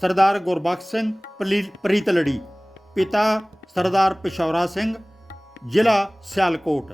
ਸਰਦਾਰ ਗੁਰਬਖਸ਼ ਸਿੰਘ ਪਲੀ- ਪ੍ਰੀਤਲੜੀ, ਪਿਤਾ ਸਰਦਾਰ ਪਿਸ਼ੌਰਾ ਸਿੰਘ, ਜ਼ਿਲ੍ਹਾ Sialkot.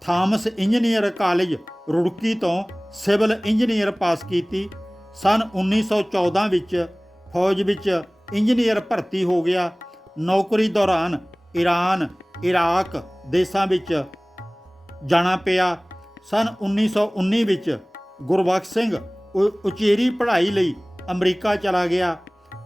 Thomas engineer college Roorkee ਤੋਂ ਸਿਵਲ ਇੰਜੀਨੀਅਰ ਪਾਸ ਕੀਤੀ। ਸਨ 1914 ਵਿੱਚ ਫੌਜ ਵਿੱਚ ਇੰਜੀਨੀਅਰ ਭਰਤੀ ਹੋ ਗਿਆ। ਨੌਕਰੀ ਦੌਰਾਨ ਈਰਾਨ, ਇਰਾਕ ਦੇਸ਼ਾਂ ਵਿੱਚ ਜਾਣਾ ਪਿਆ। ਸਨ 1919 ਵਿੱਚ ਗੁਰਬਖਸ਼ ਸਿੰਘ ਉਚੇਰੀ ਪੜ੍ਹਾਈ ਲਈ ਅਮਰੀਕਾ ਚਲਾ ਗਿਆ।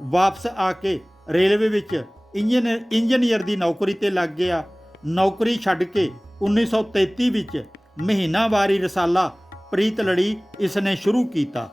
ਵਾਪਸ ਆ ਕੇ ਰੇਲਵੇ ਵਿੱਚ ਇੰਜੀਨੀਅਰ ਇੰਜੀਨੀਅਰ ਦੀ ਨੌਕਰੀ ਤੇ ਲੱਗ ਗਿਆ। ਨੌਕਰੀ ਛੱਡ ਕੇ 1933 ਵਿੱਚ ਮਹੀਨਾਵਾਰੀ ਰਸਾਲਾ ਪ੍ਰੀਤ ਲੜੀ ਇਸ ਨੇ ਸ਼ੁਰੂ ਕੀਤਾ।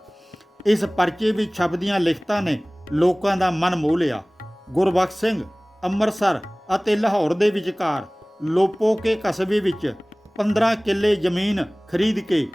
ਇਸ ਪਰਚੇ ਵਿੱਚ ਛਪਦੀਆਂ ਲਿਖਤਾਂ ਨੇ ਲੋਕਾਂ ਦਾ ਮਨ ਮੋਹ ਲਿਆ। ਗੁਰਬਖਸ਼ ਸਿੰਘ, ਅੰਮ੍ਰਿਤਸਰ ਅਤੇ ਲਾਹੌਰ ਦੇ ਵਿਚਕਾਰ ਲੋਪੋ ਕੇ ਕਸਬੇ ਵਿੱਚ 15 ਕਿੱਲੇ ਜ਼ਮੀਨ ਖਰੀਦ ਕੇ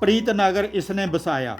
ਪ੍ਰੀਤਨਗਰ ਇਸ ਨੇ ਵਸਾਇਆ।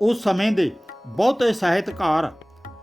ਉਸ ਸਮੇਂ ਦੇ ਬਹੁਤੇ ਸਾਹਿਤਕਾਰ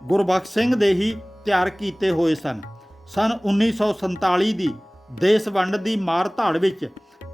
ਗੁਰਬਖਸ਼ ਸਿੰਘ ਦੇ ਹੀ ਤਿਆਰ ਕੀਤੇ ਹੋਏ ਸਨ। ਸਨ 1947 ਦੀ ਦੇਸ਼ ਵੰਡ ਦੀ ਮਾਰ ਧਾੜ ਵਿੱਚ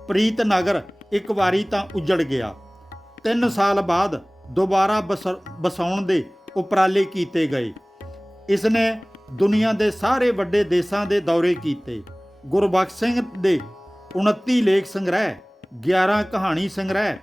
ਪ੍ਰੀਤ ਨਗਰ ਇੱਕ ਵਾਰੀ ਤਾਂ ਉਜੜ ਗਿਆ। 3 ਸਾਲ ਬਾਅਦ ਦੁਬਾਰਾ ਬਸ- ਵਸਾਉਣ ਦੇ ਉਪਰਾਲੇ ਕੀਤੇ ਗਏ। ਇਸ ਨੇ ਦੁਨੀਆ ਦੇ ਸਾਰੇ ਵੱਡੇ ਦੇਸ਼ਾਂ ਦੇ ਦੌਰੇ ਕੀਤੇ। ਗੁਰਬਖਸ਼ ਸਿੰਘ ਦੇ 29 ਲੇਖ ਸੰਗ੍ਰਹਿ 11 ਕਹਾਣੀ ਸੰਗ੍ਰਹਿ,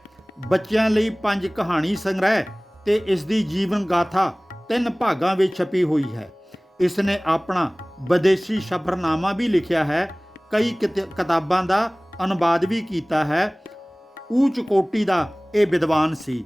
ਬੱਚਿਆਂ ਲਈ 5 ਕਹਾਣੀ ਸੰਗ੍ਰਹਿ ਤੇ ਇਸ ਦੀ ਜੀਵਨ ਗਾਥਾ ਤਿੰਨ ਭਾਗਾਂ ਵਿੱਚ ਛਪੀ ਹੋਈ ਹੈ। ਇਸ ਨੇ ਆਪਣਾ ਵਿਦੇਸ਼ੀ ਸਫ਼ਰਨਾਮਾ ਵੀ ਲਿਖਿਆ ਹੈ। ਕਈ ਕਿਤ- ਕਿਤਾਬਾਂ ਦਾ ਅਨੁਵਾਦ ਵੀ ਕੀਤਾ ਹੈ। ਉੱਚ ਕੋਟੀ ਦਾ ਇਹ ਵਿਦਵਾਨ ਸੀ।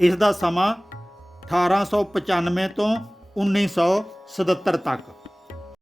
ਇਸ ਦਾ ਸਮਾਂ 1895 ਤੋਂ 1977 ਤੱਕ।